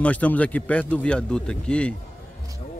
Nós estamos aqui perto do viaduto aqui,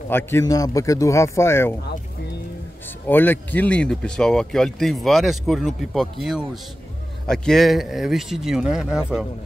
aqui na banca do Rafael. Olha que lindo, pessoal. Aqui, olha, tem várias cores no pipoquinha. Os... Aqui é, é vestidinho, né, né Rafael?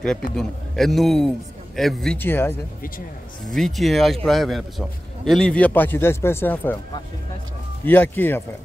Crepe Duna. É no... É 20 reais, né? 20 reais. 20 reais para revenda, pessoal. Ele envia a partir de 10 peças, Rafael? A partir de 10 peças. E aqui, Rafael?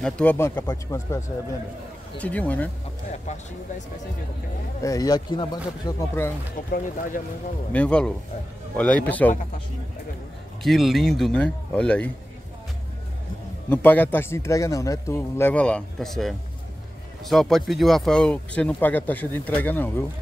Na tua banca, a partir de quantas peças é revenda? A partir de uma, né? É, a partir 10 peças de qualquer... É, e aqui na banca a pessoa compra Comprar unidade é o mesmo valor. mesmo valor. É. Olha aí, Não pessoal. taxa. Que lindo, né? Olha aí. Não paga taxa de entrega não, né? Tu leva lá, tá certo. Pessoal, pode pedir o Rafael que você não paga taxa de entrega não, viu?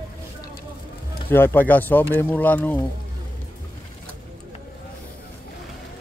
Você vai pagar só mesmo lá no...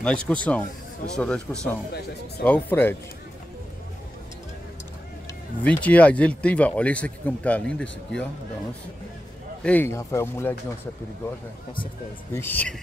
Na excursão. Pessoal da excursão. Só o frete. 20 reais. Ele tem... Olha isso aqui como tá lindo esse aqui, ó. Da onça. Ei, Rafael, mulher de onça é perigosa? Com certeza. Vixe.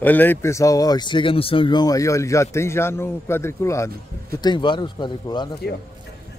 Olha aí, pessoal, ó, chega no São João aí, ó, ele já tem já no quadriculado. Tu tem vários quadriculados, Aqui, Rafael?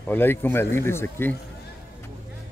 Olha aí como é lindo esse aqui.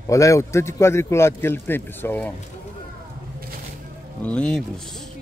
Olha aí o tanto de quadriculado que ele tem, pessoal, ó. Lindos.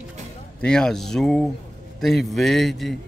Tem azul, tem verde,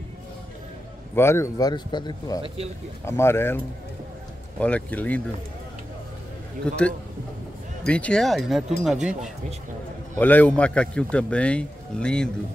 vários, vários quadriculados. Aqui, ó. Amarelo. Olha que lindo. E o Tu te... valor? 20 reais, né? Tudo na 20? 20 conto. Olha aí o macaquinho também, lindo,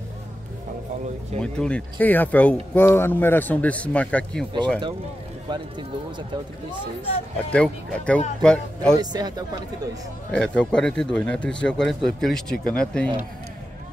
o aqui. muito lindo. Ei, Rafael, qual a numeração desses macaquinhos? Qual é? até o do 42 até o 36. Até o, até o, qua- Da descer até o 42. é, até o 42, né? 36 ao 42, porque ele estica, né? Tem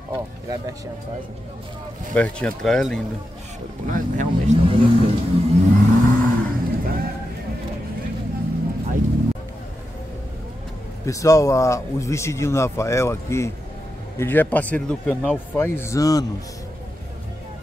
Ó, ele vai abertinho atrás. ó. Bertinho atrás, é lindo. Mas realmente tá. Aí, Pessoal, a- os vestidinhos do Rafael aqui, ele já é parceiro do canal faz anos.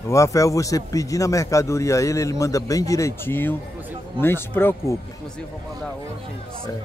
O Rafael, você pedindo a mercadoria a ele, ele manda bem direitinho, vou nem mandar, se preocupe. inclusive vou mandar hoje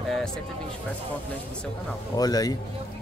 é. 120 peças para o cliente do seu canal. Olha aí,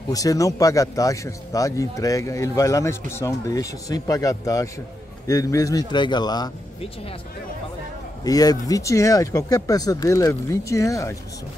você não paga taxa tá, de entrega, ele vai lá na excursão, deixa, sem pagar taxa, ele mesmo entrega lá. 20 reais qualquer um, fala aí. E é 20 reais, qualquer peça dele é 20 reais, pessoal.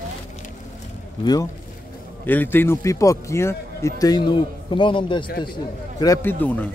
Viu? Ele tem no Pipoquinha e tem no. Como é o nome desse tecido? Crepe Duna.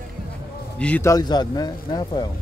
Digitalizado, né, né, Rafael?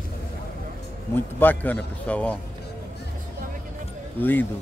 Muito bacana, pessoal, ó. Lindo.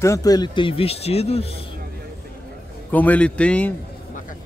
Tanto ele tem vestidos, como ele tem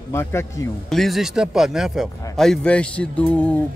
macaquinho. Liso estampado, né, Rafael? É. Aí veste do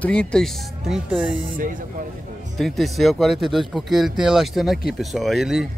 30, e- 30 e... 6 a 42. 36 ao 42, porque ele tem elastano aqui, pessoal. Aí ele,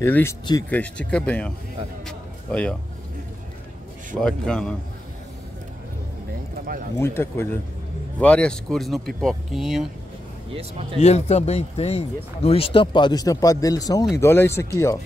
ele estica, estica bem, ó. Aí, ó. Bacana. Bem trabalhado. Muita coisa. Várias cores no pipoquinha. E esse material. E ele também tem no estampado. Os estampados dele são lindos. Olha isso aqui, ó.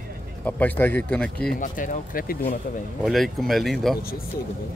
O rapaz está ajeitando aqui. Material crepe duna também. viu? Olha aí como é lindo, ó. Viu?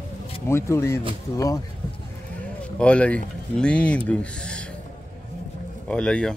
Muito lindo, tudo bom? Olha aí, lindos. Olha aí, ó.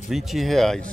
20 reais.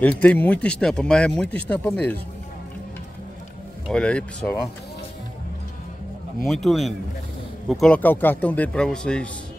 Ele tem muita estampa, mas é muita estampa mesmo. Olha aí, pessoal, ó. Muito lindo. Vou colocar o cartão dele para vocês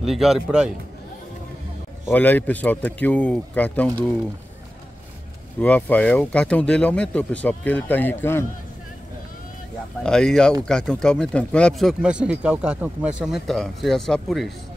ligarem para ele. Olha aí, pessoal, tá aqui o cartão do, do Rafael. O cartão dele aumentou, pessoal, porque ele está enricando. Aí a- o cartão está aumentando. Quando a pessoa começa a enricar, o cartão começa a aumentar. Você já sabe por isso.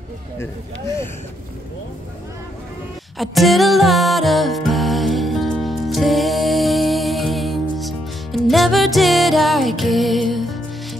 I did a lot of bad things, and never did I give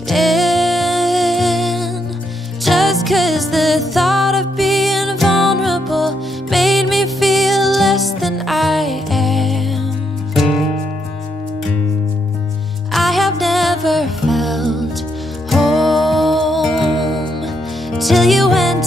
in. Just cause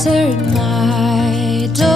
entered my door.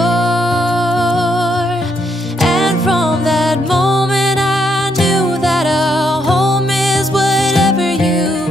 And from that moment, I knew that a home is whatever you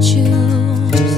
choose.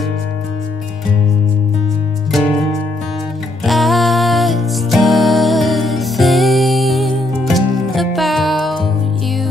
That's the thing about you.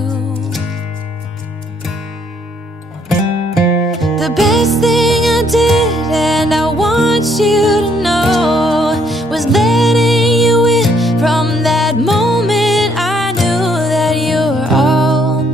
The best thing did, and I want you to know, was letting you in from that moment. I knew that you were all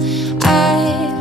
I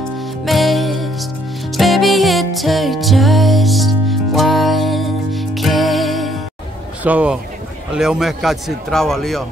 missed. Baby it took just one kiss. So, ali é o mercado central ali, ó.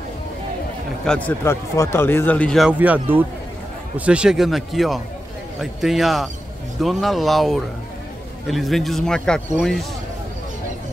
Mercado Central aqui Fortaleza, ali já é o viaduto. Você chegando aqui, ó, aí tem a Dona Laura. Eles vendem os macacões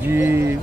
de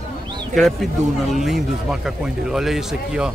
crepe duna, lindos os macacões dele. Olha esse aqui, ó,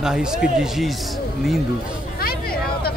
na risca de giz, lindos.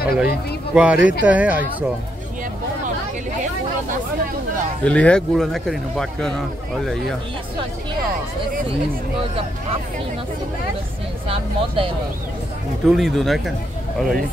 Olha aí, 40 reais só. E é bom não, porque ele regula na cintura. Ele regula, né, Karina? Bacana, ó. olha aí, ó. Isso aqui, ó, esse, esse coisa afina a cintura, assim, sabe? Modela. Muito lindo, né, cara? Olha aí.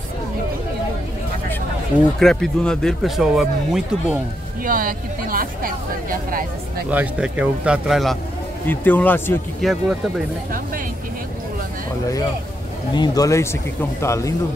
O crepe duna dele, pessoal, é muito bom. E ó, aqui tem Lastex aqui atrás, esse daqui. Lastec é o que tá atrás lá. E tem um lacinho aqui que regula também, né? Também, que regula, né? Olha aí, ó. Lindo, olha isso aqui como tá lindo.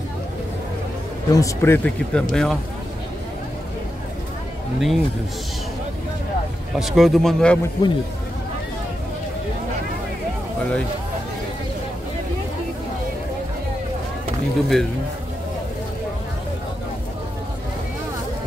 Tem uns pretos aqui também, ó. Lindos. As cores do Manuel é muito bonito. Olha aí. Lindo mesmo.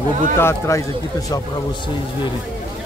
Eu vou botar atrás aqui, pessoal, para vocês verem.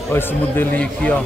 Olha esse modelinho aqui, ó.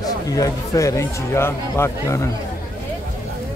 Esse aqui já é diferente, já bacana.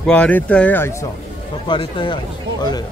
40 reais só. Só 40 reais. Olha aí.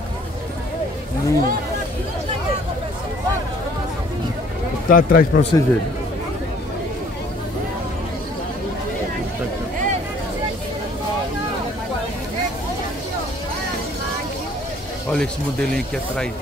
Vou botar atrás para vocês verem. Olha esse modelinho aqui atrás.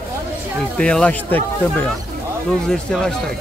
Ele tem Elastec também, ó. Todos eles têm Elastec.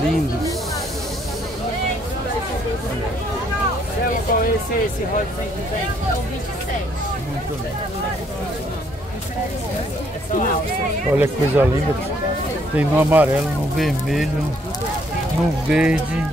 Lindos. Lindo. Olha que coisa linda. Tem no amarelo, no vermelho, no verde,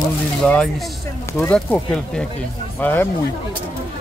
no lilás. Toda a cor que ele tem aqui. Mas é muito.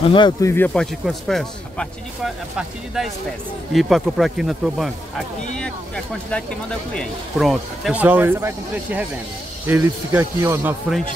Manuel, tu envia a partir de quantas peças? A partir de, a partir de 10 peças. E para comprar aqui na tua banca? Aqui é a quantidade que manda é o cliente. Pronto. Até Pessoal, uma ele, peça vai com preço de revenda. ele fica aqui ó, na frente,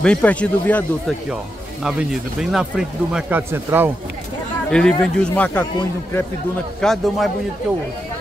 bem pertinho do viaduto aqui, ó, na avenida, bem na frente do Mercado Central. Ele vende os macacões no crepe duna, cada um mais bonito que o outro.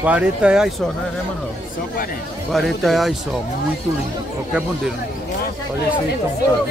40 reais só, né, né Manuel? Só 40. 40 reais só, muito lindo. Qualquer modelo. Olha esse aí como tá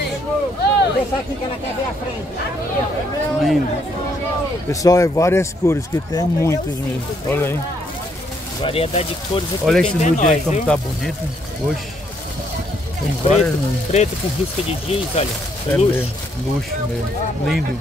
lindo. Lindo. Pessoal, é várias cores, que tem muitas mesmo. Olha aí. Variedade de cores aqui Olha esse nude aí como viu? tá bonito. Oxe. Tem várias Preto, mesmo. preto com risca de jeans, olha. É luxo. mesmo, luxo mesmo. Lindo.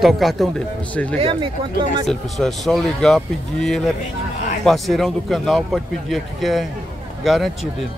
Tá o cartão dele, pra vocês ligarem. Ele, pessoal, é só ligar, pedir. Ele é parceirão do canal, pode pedir aqui que é garantido.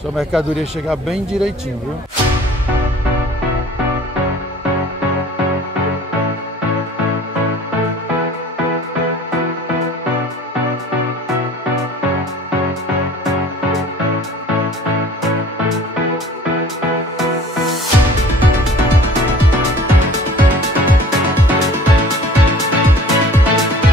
Sua mercadoria chegar bem direitinho, viu?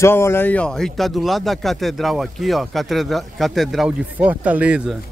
Pessoal, olha aí, ó. A gente tá do lado da catedral aqui, ó. Catedral, catedral de Fortaleza.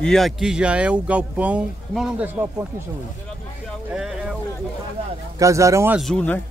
E aqui já é o galpão. Como é o nome desse galpão aqui, senhor Luiz? É, o, o casarão. Casarão azul, né?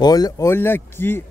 Olha, olha aqui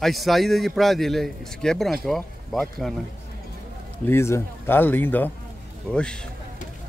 as saídas de praia dele. Esse aqui é branco, ó. Bacana. Lisa. Tá lindo, ó. Oxe.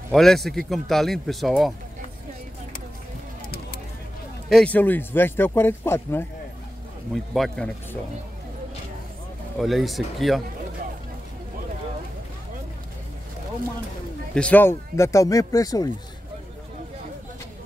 Olha esse aqui como tá lindo, pessoal, ó. Ei, seu Luiz, veste até o 44, né? Muito bacana, pessoal. Olha isso aqui, ó. Pessoal, ainda tá o mesmo preço, seu Luiz?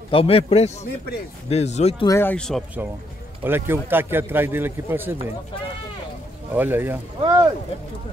Tá o mesmo preço? Mesmo preço. 18 reais só, pessoal. ó. Olha que eu tá aqui atrás dele aqui pra você ver. Olha aí, ó.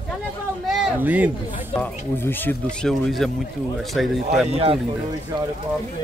Já levou o meu? Lindo. Ah, os vestidos do seu Luiz é muito. A saída de praia é muito linda.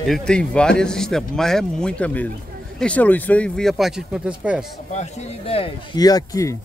Ele tem várias estampas, mas é muita mesmo. E seu Luiz, você envia a partir de quantas peças? A partir de 10. E aqui?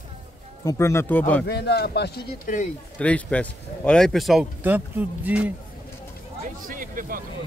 Comprando na tua A banca? venda a partir de 3. Três peças. Olha aí, pessoal, o tanto de.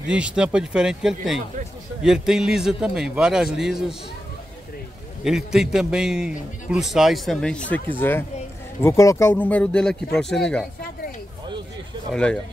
De estampa diferente que ele tem. E ele tem lisa também, várias lisas. Ele tem também plus size também, se você quiser. Eu vou colocar o número dele aqui para você ligar. Olha aí, ó.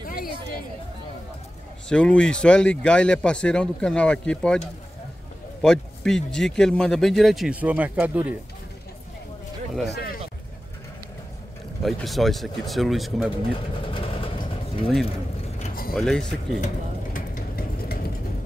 Seu Luiz, só é ligar, ele é parceirão do canal aqui, pode, pode pedir que ele manda bem direitinho, sua mercadoria. Olha aí. Aí pessoal, isso aqui do seu Luiz como é bonito. Lindo. Olha isso aqui.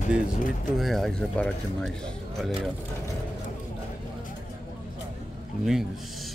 18 reais é barato demais. Olha aí, ó. Lindos.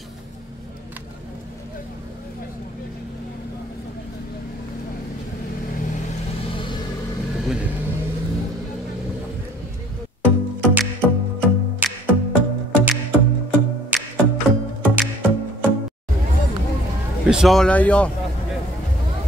Pessoal, olha aí, ó.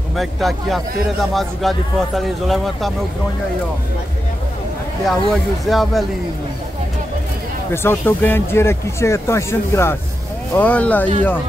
Como é que tá aqui a feira da madrugada de Fortaleza. Vou levantar meu drone aí, ó. Aqui é a rua José Avelino. O pessoal estão ganhando dinheiro aqui, chega, estão achando graça. Olha aí, ó.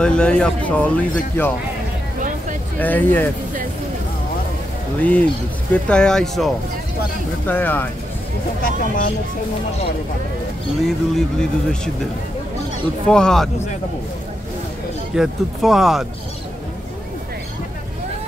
Olha aí, ó, pessoal. Lindo aqui, ó. RF. Lindo. 50 reais só. 50 reais. Então tá. Lindo, lindo, lindo os vestidos dele. Tudo forrado. 200, amor. Que é tudo forrado.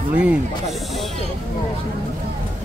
Lindo.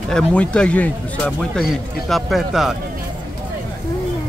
É muita gente, pessoal. É muita gente. Que tá apertado.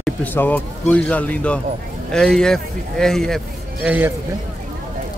E pessoal, ó, que coisa linda, ó. RF, RF, RF, o quê?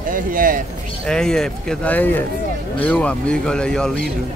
RF. RF, que é da RF. Meu amigo, olha aí, ó, lindo.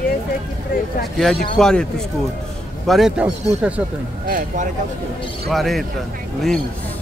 E esse aqui preto aqui. Que é de 40 os curtos. 40 é os curtos, essa tem. É, 40 é os curtos. 40, lindos.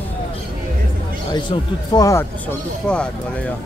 Aí são tudo forrados, pessoal, tudo forrado, olha aí, ó.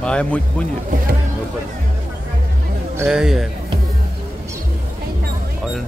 Mas é muito bonito. É, é. Olha.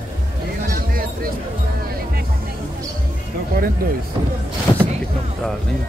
Então 42. Esse aqui como tá lindo.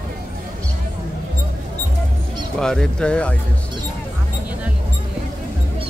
40 reais esse aqui.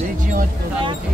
Desde onde que eu tô aqui?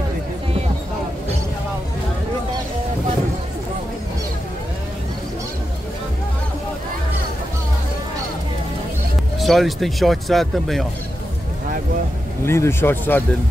Só eles têm short saia também, ó. Água. Lindo o short saia dele.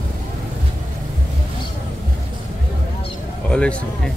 Olha esse aqui.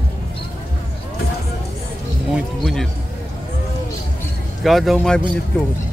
Muito bonito. Cada um mais bonito que o outro.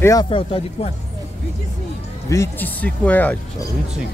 E Rafael, tá de quanto? 25. 25 reais, pessoal. 25.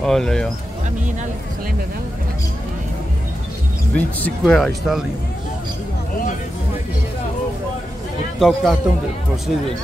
Olha aí, ó. A menina ali, você lembra dela? 25 reais, tá lindo. Vou botar o cartão dele pra vocês verem.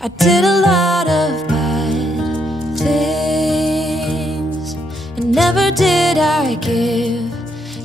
I did a lot of bad things, and never did I give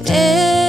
in.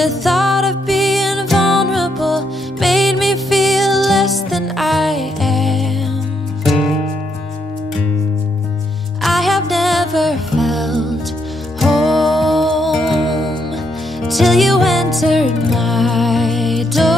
The thought of being vulnerable made me feel less than I am. I have never felt home till you entered my door.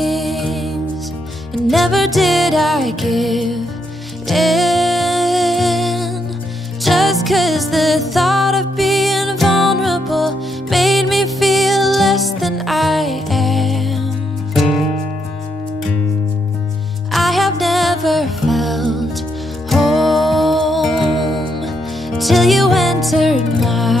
Till you entered my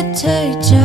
it took